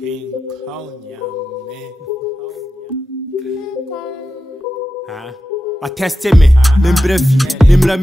Quem calha me? ɔtɛste me membrɛ fie memmra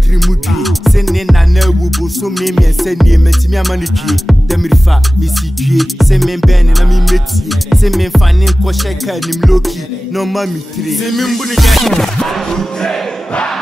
tiri mu dwie se ne nana awubu so me miɛnsa nnie matumi ama no dwie da mirifa mesi dwie se membɛne na memmɛtie se memfa ne nkɔhyɛ ka anim loki na ɔma me tire se membu ne yɛ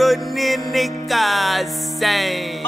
no gya Obroni nigga say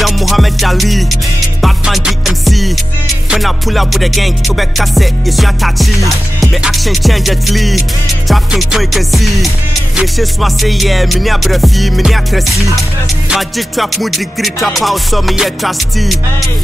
Young Muhammad Ali, Batman DMC. When I pull up with a gang, go back cassette, yes, you're touchy. My action change at Lee, dropping coin can see. Yes, yes, my say, yeah, mini abrefi, mini atresi. Magic trap, mood degree trap house, so me a trustee.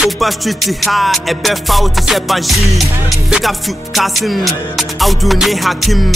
Over street to high, a best foul to say banshee. Big up to Kasim, Audu ne Hakim.